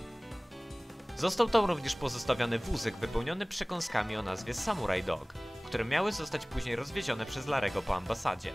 Został tam również pozostawiony wózek wypełniony przekąskami o nazwie Samurai Dog, które miały zostać później rozwiezione przez Larego po ambasadzie.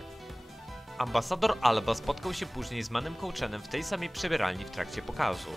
Ambasador Alba spotkał się później z Manem Coachenem w tej samej przebieralni w trakcie pokazu.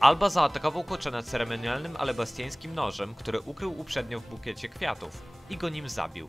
Alba zaatakował Coachena ceremonialnym alebastiańskim nożem, który ukrył uprzednio w bukiecie kwiatów i go nim zabił.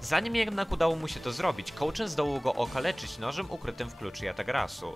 Zanim jednak udało mu się to zrobić, Coachen zdołał go okaleczyć nożem ukrytym w kluczu Yatagrasu.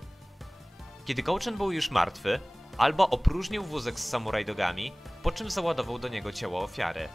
Kiedy Coachen był już martwy, Alba opróżnił wózek z samurajdogami, po czym załadował do niego ciało ofiary.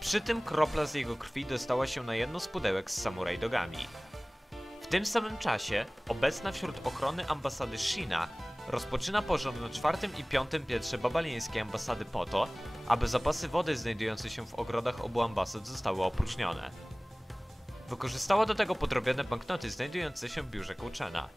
Przy tym kropla z jego krwi dostała się na jedno z pudełek z samurajdogami. W tym samym czasie obecna wśród ochrony ambasady Shina rozpoczyna porząd na czwartym i piątym piętrze babalińskiej ambasady po to, aby zapasy wody znajdujące się w ogrodach obu ambasad zostały opróżnione. Wykorzystała do tego podrobione banknoty znajdujące się w biurze Coachena.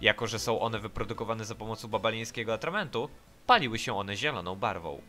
Jako, że są one wyprodukowane za pomocą babalińskiego atramentu, paliły się one zieloną barwą.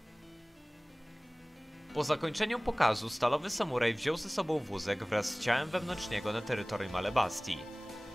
Po zakończeniu pokazu stalowy samuraj wziął ze sobą wózek wraz z ciałem wewnętrzniego na terytorium Alebastii.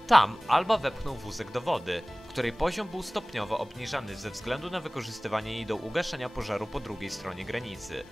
Tam Alba wepchnął wózek do wody, której poziom był stopniowo obniżany ze względu na wykorzystywanie jej do ugaszenia pożaru po drugiej stronie granicy.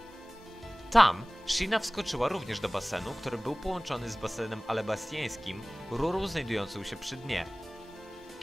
Tam Shina wskoczyła również do basenu, który był połączony z basenem alebastiańskim, rurą znajdującą się przy dnie.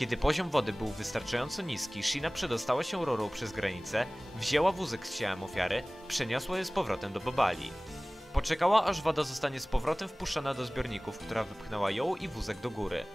Kiedy poziom wody był wystarczająco niski, Shina przedostała się rurą przez granicę, wzięła wózek z ciałem ofiary, przeniosła je z powrotem do Babali. Poczekała aż woda zostanie z powrotem wpuszczona do zbiorników, która wypchnęła ją i wózek do góry.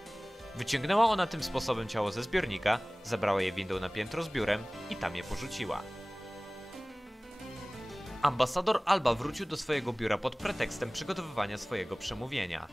Wyciągnęła ona tym sposobem ciało ze zbiornika, zabrała je windą na piętro z biurem i tam je porzuciła. Ambasador Alba wrócił do swojego biura pod pretekstem przygotowywania swojego przemówienia.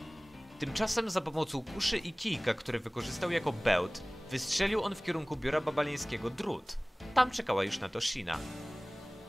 Tymczasem za pomocą kuszy i kijka, który wykorzystał jako bełt, wystrzelił on w kierunku biura babalińskiego drut. Tam czekała już na to Shina.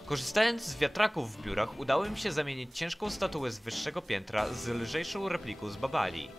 Korzystając z wiatraków w biurach, udało im się zamienić ciężką statuę z wyższego piętra z lżejszą repliką z Babali.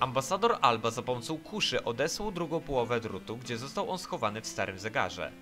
Ambasador Alba za pomocą kuszy odesłał drugą połowę drutu, gdzie został on schowany w starym zegarze.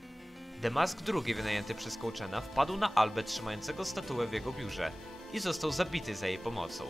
Demask II wynajęty przez Coachena wpadł na Albę trzymającego statuę w jego biurze i został zabity za jej pomocą.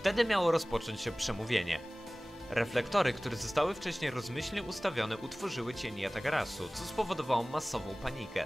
Wtedy miało rozpocząć się przemówienie. Reflektory, które zostały wcześniej rozmyślnie ustawione, utworzyły cień Yatagarasu, co spowodowało masową panikę.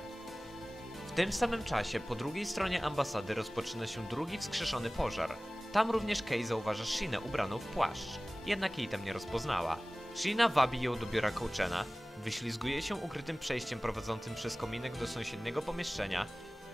W tym samym czasie po drugiej stronie ambasady rozpoczyna się drugi wskrzeszony pożar. Tam również Kei zauważa Shinę ubraną w płaszcz, jednak jej tam nie rozpoznała. Shina wabi ją do biura Coachena, wyślizguje się ukrytym przejściem prowadzącym przez kominek do sąsiedniego pomieszczenia,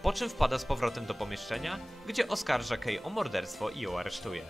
po czym wpada z powrotem do pomieszczenia, gdzie oskarża Kei o morderstwo i ją aresztuje.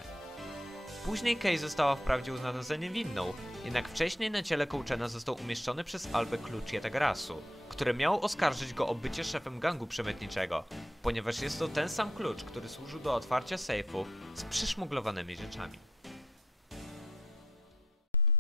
Później Kei została wprawdzie uznana za niewinną, jednak wcześniej na ciele Coachena został umieszczony przez Albę klucz Yetagarasu, który miał oskarżyć go o bycie szefem gangu przemytniczego, ponieważ jest to ten sam klucz, który służył do otwarcia sejfu z przyszmuglowanymi rzeczami.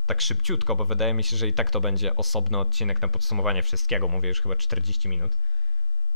Tak szybciutko, bo wydaje mi się, że i tak to będzie osobny odcinek na podsumowanie wszystkiego, mówię już chyba 40 minut.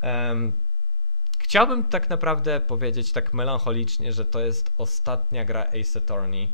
Um, Chciałbym tak naprawdę powiedzieć tak melancholicznie, że to jest ostatnia gra Ace Attorney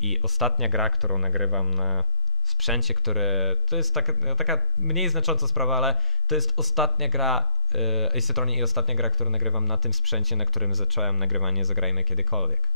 i ostatnia gra, którą nagrywam na sprzęcie, który to jest taka, taka mniej znacząca sprawa, ale to jest ostatnia gra y, Ace Attorney i ostatnia gra, którą nagrywam na tym sprzęcie, na którym zacząłem nagrywanie Zagrajmy Kiedykolwiek.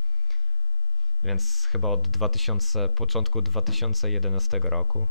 Więc chyba od 2000, początku 2011 roku.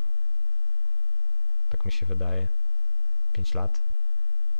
Tak mi się wydaje. 5 lat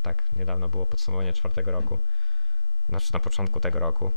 tak, niedawno było podsumowanie czwartego roku, znaczy na początku tego roku.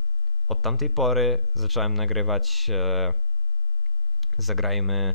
Od tamtej pory zacząłem nagrywać e, Zagrajmy.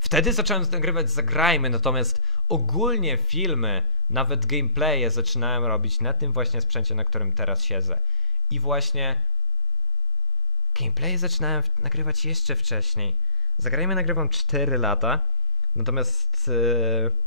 Wtedy zacząłem nagrywać Zagrajmy, natomiast ogólnie filmy, nawet gameplaye zaczynałem robić na tym właśnie sprzęcie, na którym teraz siedzę. I właśnie gameplaye zaczynałem nagrywać jeszcze wcześniej. Zagrajmy nagrywam 4 lata, natomiast e,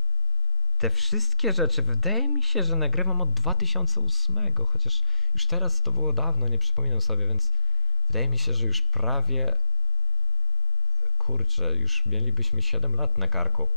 te wszystkie rzeczy, wydaje mi się, że nagrywam od 2008, chociaż już teraz to było dawno, nie przypominam sobie, więc wydaje mi się, że już prawie kurczę, już mielibyśmy 7 lat na karku.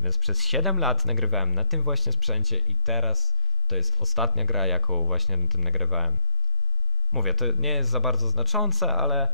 Więc przez 7 lat nagrywałem na tym właśnie sprzęcie i teraz to jest ostatnia gra, jaką właśnie na tym nagrywałem. Mówię, to nie jest za bardzo znaczące, ale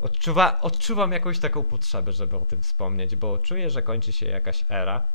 odczuwa, odczuwam jakąś taką potrzebę, żeby o tym wspomnieć, bo czuję, że kończy się jakaś era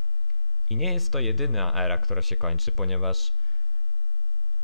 i nie jest to jedyna era, która się kończy, ponieważ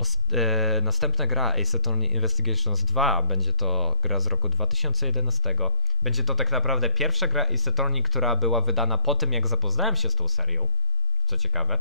e, następna gra Ace Attorney Investigations 2 będzie to gra z roku 2011. Będzie to tak naprawdę pierwsza gra Ace Attorney, która była wydana po tym, jak zapoznałem się z tą serią. Co ciekawe.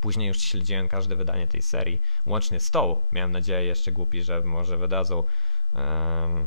Później już śledziłem każde wydanie tej serii, łącznie z tą. Miałem nadzieję jeszcze głupi, że może wydadzą, um,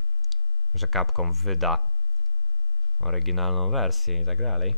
że Capcom wyda oryginalną wersję i tak dalej.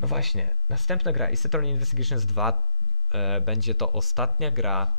No właśnie, następna gra, Attorney Investigations 2 e, będzie to ostatnia gra,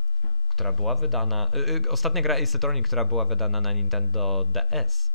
która była wydana, e, e, ostatnia gra Ace która była wydana na Nintendo DS.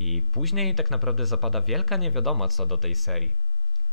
I później tak naprawdę zapada wielka niewiadoma co do tej serii,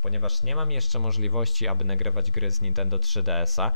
ponieważ nie mam jeszcze możliwości, aby nagrywać gry z Nintendo 3DS-a.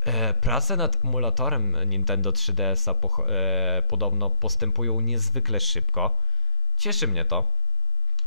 E, prace nad emulatorem Nintendo 3DS-a po, e, podobno postępują niezwykle szybko. Cieszy mnie to,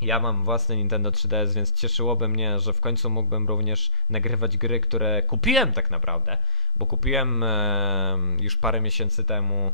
ja mam własny Nintendo 3DS, więc cieszyłoby mnie, że w końcu mógłbym również nagrywać gry, które kupiłem tak naprawdę, bo kupiłem e, już parę miesięcy temu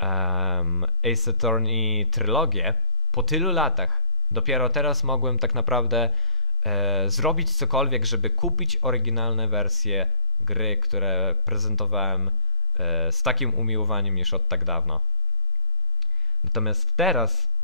um, Ace Attorney trylogię, po tylu latach, dopiero teraz mogłem tak naprawdę e, zrobić cokolwiek, żeby kupić oryginalne wersje gry, które prezentowałem e, z takim umiłowaniem już od tak dawno. Natomiast teraz, e,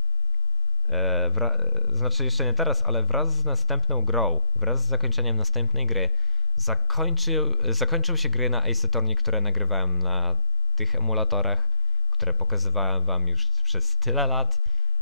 znaczy jeszcze nie teraz, ale wraz z następną grą, wraz z zakończeniem następnej gry, zakończył, zakończył się gry na Ace Attorney, które nagrywałem na tych emulatorach, które pokazywałem wam już przez tyle lat.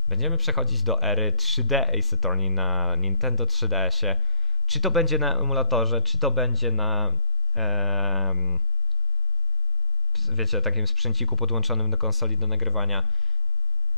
Będziemy przechodzić do ery 3D Ace Attorney na Nintendo 3DS-ie. Czy to będzie na emulatorze, czy to będzie na em, wiecie, takim sprzęciku podłączonym do konsoli do nagrywania.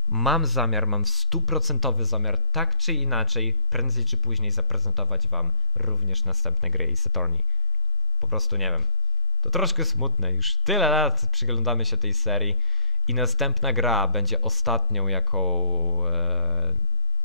Mam zamiar, mam stuprocentowy zamiar, tak czy inaczej, prędzej czy później zaprezentować wam również następne gry Ace Attorney. Po prostu nie wiem. To troszkę smutne, już tyle lat przyglądamy się tej serii i następna gra będzie ostatnią, jaką e,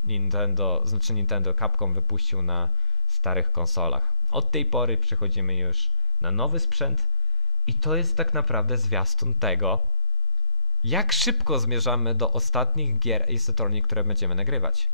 Nintendo, znaczy Nintendo Capcom wypuścił na starych konsolach. Od tej pory przechodzimy już na nowy sprzęt i to jest tak naprawdę zwiastun tego, jak szybko zmierzamy do ostatnich gier Ace Attorney, które będziemy nagrywać.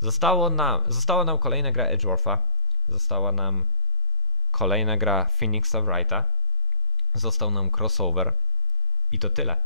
Zostało nam, została nam kolejna gra Edgewortha, została nam kolejna gra Phoenixa Wrighta, został nam crossover i to tyle.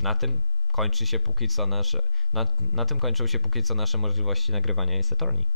Na tym kończy się póki co nasze, na, na tym kończą się póki co nasze możliwości nagrywania Ace Attorney.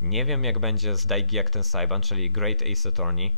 Nie wiem jak będzie z Daigi jak ten Saiban, czyli Great Ace Attorney.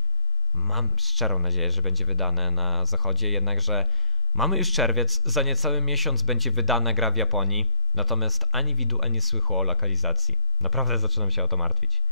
Mam szczerą nadzieję, że będzie wydane na zachodzie, jednakże mamy już czerwiec, za niecały miesiąc będzie wydana gra w Japonii, natomiast ani widu, ani słychu o lokalizacji. Naprawdę zaczynam się o to martwić.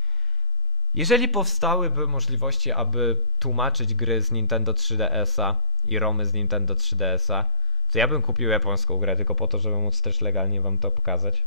Jeżeli powstałyby możliwości, aby tłumaczyć gry z Nintendo 3DS-a i romy z Nintendo 3DS-a, to ja bym kupił japońską grę tylko po to, żeby móc też legalnie wam to pokazać.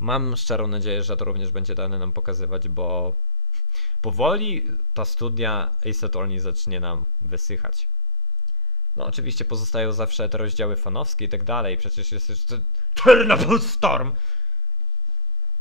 Mam szczerą nadzieję, że to również będzie dane nam pokazywać, bo powoli ta studnia Ace Attorney zacznie nam wysychać. No oczywiście pozostają zawsze te rozdziały fanowskie i tak dalej, przecież jest jeszcze Chernobyl Storm.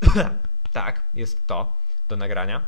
tak, jest to do nagrania.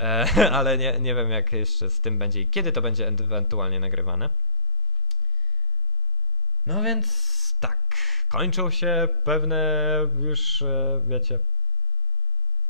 E, ale nie, nie wiem jak jeszcze z tym będzie i kiedy to będzie ewentualnie nagrywane. No więc tak, kończą się pewne już, e, wiecie,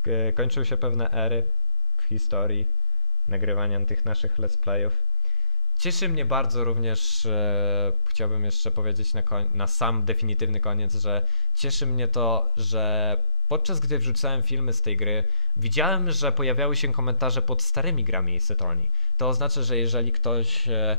e, kończą się pewne ery w historii nagrywania tych naszych let's playów. Cieszy mnie bardzo również, e, chciałbym jeszcze powiedzieć na, na sam definitywny koniec, że cieszy mnie to, że podczas gdy wrzucałem filmy z tej gry, widziałem, że pojawiały się komentarze pod starymi grami Attorney. To oznacza, że jeżeli ktoś, e,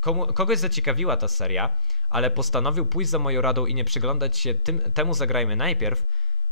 komu, kogoś zaciekawiła ta seria, ale postanowił pójść za moją radą i nie przyglądać się tym, temu zagrajmy najpierw,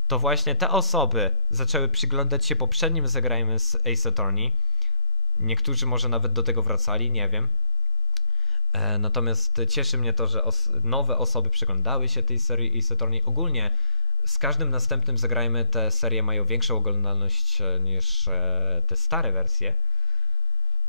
to właśnie te osoby zaczęły przyglądać się poprzednim zagrajmy z Ace Attorney. Niektórzy może nawet do tego wracali, nie wiem. E, natomiast cieszy mnie to, że os nowe osoby przyglądały się tej serii Ace Attorney. Ogólnie z każdym następnym zagrajmy te serie mają większą oglądalność e, niż e, te stare wersje.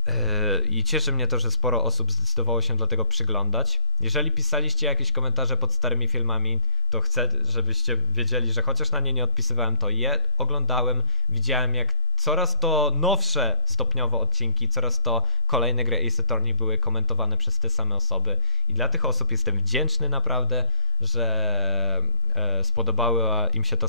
E, I cieszy mnie to, że sporo osób zdecydowało się do tego przyglądać. Jeżeli pisaliście jakieś komentarze pod starymi filmami, to chcę, żebyście wiedzieli, że chociaż na nie nie odpisywałem, to je oglądałem, widziałem jak coraz to nowsze stopniowo odcinki, coraz to kolejne gry Ace Attorney były komentowane przez te same osoby. I dla tych osób jestem wdzięczny naprawdę, że e, spodobała im się ta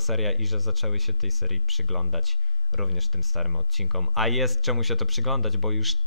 seria i że zaczęły się tej serii przyglądać również tym starym odcinkom. A jest czemu się to przyglądać, bo już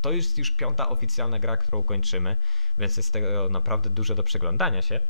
to jest już piąta oficjalna gra, którą kończymy, więc jest tego naprawdę dużo do przeglądania się.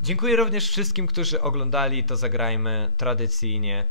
Dziękuję również wszystkim, którzy oglądali to zagrajmy tradycyjnie.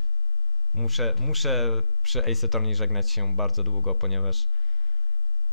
Muszę, muszę przy Ace Attorney żegnać się bardzo długo, ponieważ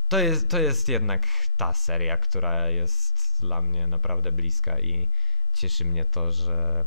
to jest, to jest jednak ta seria, która jest dla mnie naprawdę bliska i cieszy mnie to, że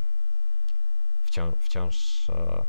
wciąż, wciąż e,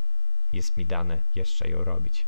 jest mi dane jeszcze ją robić.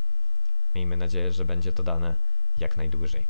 Miejmy nadzieję, że będzie to dane jak najdłużej.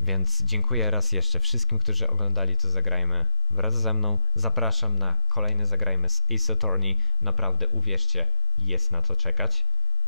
Więc dziękuję raz jeszcze wszystkim, którzy oglądali to Zagrajmy wraz ze mną. Zapraszam na kolejne Zagrajmy z Ace Attorney. Naprawdę uwierzcie, jest na co czekać,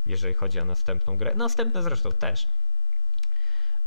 jeżeli chodzi o następną grę. Następne zresztą też.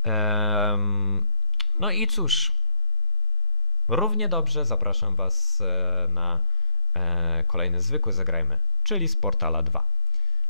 Um, no i cóż, równie dobrze zapraszam Was e, na e, kolejny zwykły Zagrajmy, czyli z Portala 2.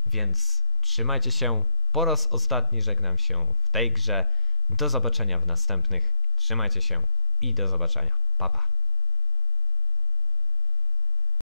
Więc trzymajcie się. Po raz ostatni żegnam się w tej grze. Do zobaczenia w następnych. Trzymajcie się i do zobaczenia. Pa pa.